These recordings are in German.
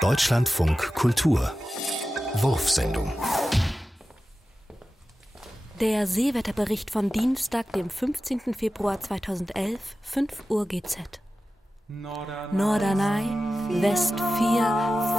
Deutschlandfunk Kultur Wurfsendung Der Seewetterbericht von Dienstag, dem 15. Februar 2011, 5 Uhr GZ. Norderney, West 4,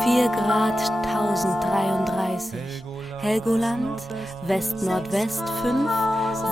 4 Grad 1033. Helgoland, West-Nordwest 5,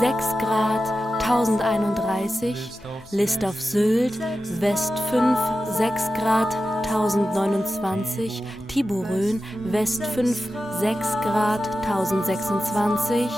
6 Grad 1031. List auf Sylt, West 5, 6 Grad 1029. Tiburön, West 5, 6 Grad 1026.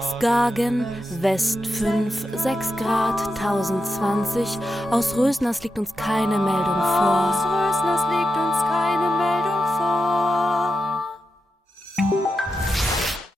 Skagen, West 5, 6 Grad, 1020. Aus Rösners liegt uns keine Meldung vor. Aus Rösners liegt uns keine Meldung vor.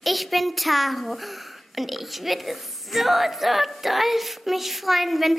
Ich bin Taro und ich würde so, so doll mich freuen, wenn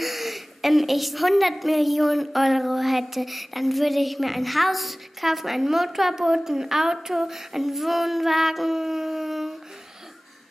ähm, ich 100 Millionen Euro hätte. Dann würde ich mir ein Haus kaufen, ein Motorboot, ein Auto, ein Wohnwagen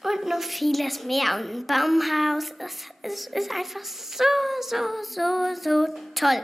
und noch vieles mehr und ein Baumhaus. Es, es ist einfach so, so, so, so toll.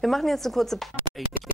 Wir machen jetzt eine kurze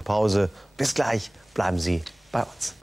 Pause. Bis gleich. Bleiben Sie bei uns.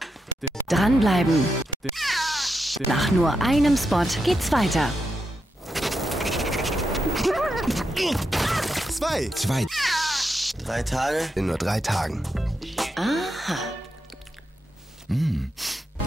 Dranbleiben. Nach nur einem Spot geht's weiter. Zwei. Zwei. Drei Tage In nur drei Tagen.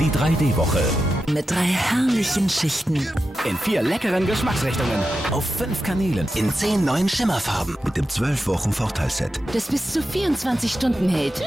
Die 3D-Woche. Mit drei herrlichen Schichten. In vier leckeren Geschmacksrichtungen. Auf fünf Kanälen. In zehn neuen Schimmerfarben. Mit dem 12 Wochen Vorteilsset. Das bis zu 24 Stunden hält.